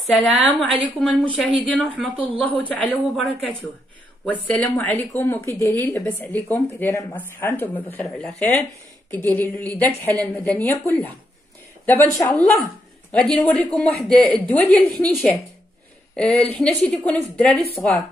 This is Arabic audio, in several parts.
السلام عليكم المشاهدين ورحمة الله تعالى وبركاته. والسلام عليكم وكي دايرين لاباس عليكم كي مع الصحة نتوما بخير وعلى خير. كي دايرين الوليدات الحالة المدنية كلها. دابا إن شاء الله غادي نوريكم واحد الدواء ديال الحنيشات. آه، الحناشي تيكونوا في الدراري الصغار.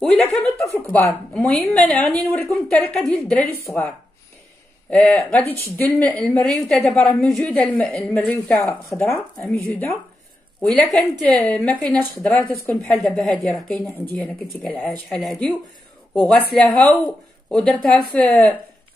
وإلا كانوا الطفل كبار المهم غادي نوريكم الطريقة ديال الدراري الصغار. آه غادي تشدوا المريوته دابا راه موجودة المريوته خضراء موجوده وإلا كانت ما كايناش خضراء تتكون بحال دابا هادي راه كاينة عندي أنا كنت قالعاها شحال هادي وغسلاها ودرتها في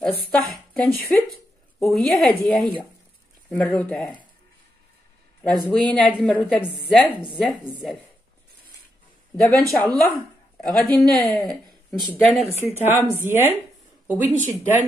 السطح تنشفت وهي هادي هي المروتة. راه زوينة هاد المروتة بزاف بزاف بزاف. دابا إن شاء الله غادي نشدها أنا غسلتها مزيان وبغيت نشدها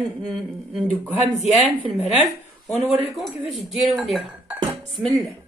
ندقها مزيان في المهراج ونوريكم كيفاش ديروا ليها بسم الله.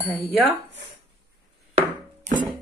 ها هي.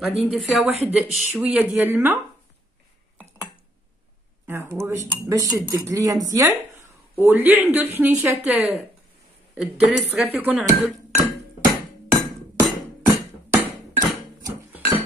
غادي ندير فيها واحد شوية ديال الماء. ها هو باش باش تدق ليا مزيان. واللي عنده الحنيشات الدري الصغير تيكون عنده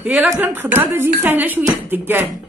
هي لا كانت خضرا كتجي ساهله شوية في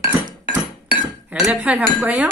على بحال هكايا.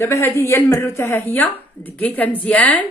دابا هذه هي المروته ها هي. دقيتها مزيان.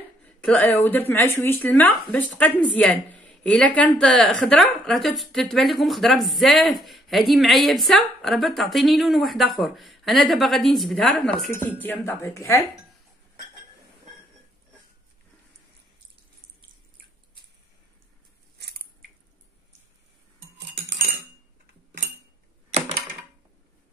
ودرت معها شوية الماء باش تقاد مزيان. إلا كانت خضرة راه تتبان لكم خضرة بزاف. هذه مع يابسه راه تعطيني لون واحد آخر. أنا دابا غادي نجبدها راه غسلت يديا بطبيعه الحال.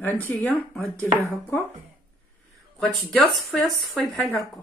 هانتيا غديريها هكا وغتشديها تصفيها تصفي بحال هكا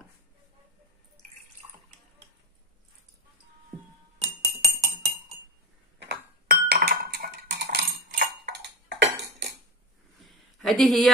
هذه هي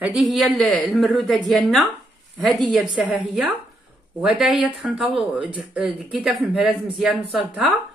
هذه هي المروده ديالنا هذه يابسه ها هي وهذا هي طحنتها دقيتها في المهراز مزيان وصلتها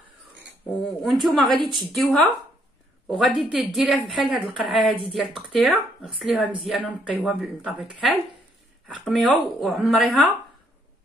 وانتوما غادي تشديوها وغادي ديريها بحال هاد القرعة هادي ديال التقطيرة. غسليها مزيان ونقيوها بطبيعة الحال. حقميها وعمريها.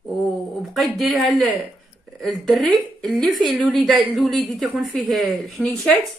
وبقيت ديريها الدري اللي فيه الوليد الوليدي تيكون فيه الحنيشات.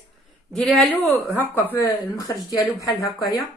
ديريها له هكا في المخرج ديالو بحال هكايا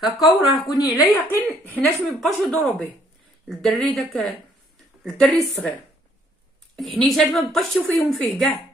هكا وراه كوني على يقين حناش ما يبقاوش يدوروا به. الدري داك الدري الصغير. الحنيشات ما بقاش تشوفيهم فيه كاع.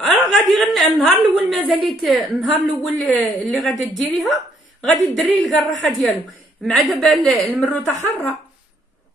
راه غادي غير النهار الأول مازاليت النهار الأول اللي غادا ديريها غادي ديري يلقى الراحة ديالو. مع دابا المروطه حارة.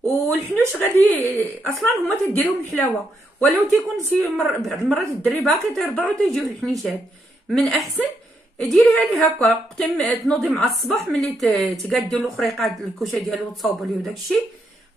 والحنوش غادي أصلا هما تديرهم الحلاوة. ولو تيكون شي مر بعض المرات الدري باقي تيرضعوا تيجيو الحنيشات من أحسن ديريها لي هكا. تنوضي مع الصباح ملي تقادي له الكوشة ديالو وتصاوبوا ليه داكشي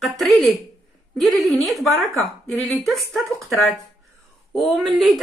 قطري ليه. ديري ليه نيت بركة. ديري ليه حتى سته القطرات. وملي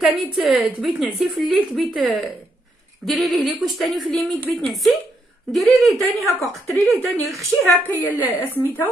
تاني تبي تنعسي في الليل تبي ديري ليه les couches تاني في اليمين تبي تنعسي ديري ليه تاني هكا قطري ليه تاني خشي هكا هي سميتها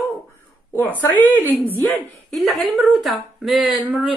وعصري ليه مزيان. إلا غير المروتة.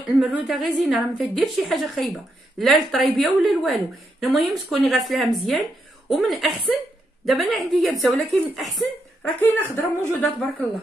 المروتة غير زينة راه ما تدير شي حاجة خايبة. لا الطريبية ولا الوالو. المهم تكوني غاسلاها مزيان. ومن أحسن دابا أنا عندي يابسة ولكن من أحسن راه كاينة خضرة موجودة تبارك الله.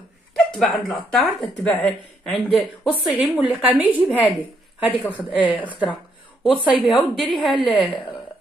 تتباع عند العطار تتباع عند والصغيم واللي قامه يجيبها لك هذيك الخضره آه، وتصايبيها وديريها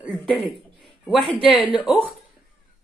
للدري. واحد الأخت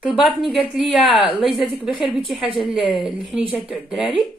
طلباتني قالت لي الله يجازيك بخير بيتي حاجة للحنيشات تاع الدراري.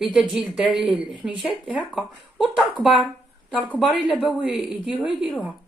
اللي تجي للدراري الحنيشات هكا. والطار كبار. الطار كبار إلا باو يديروها يديروها.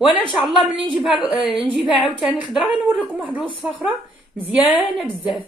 وأنا إن شاء الله ملي نجيبها آه، نجيبها عاوتاني خضرة غنوريكم واحد الوصفة أخرى مزيانة بزاف.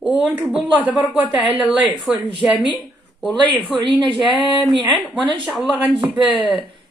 ونطلبوا الله تبارك وتعالى الله يعفو على الجميع. والله يعفو علينا جميعا وأنا إن شاء الله غنجيب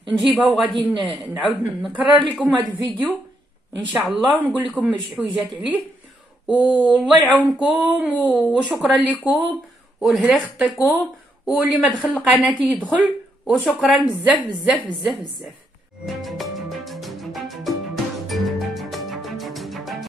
نجيبها وغادي نعاود نكرر لكم هذا الفيديو إن شاء الله ونقول لكم شي حويجات عليه. والله يعاونكم وشكرا لكم والهلا يخطيكم واللي ما دخل لقناتي يدخل. وشكرا بزاف بزاف بزاف بزاف.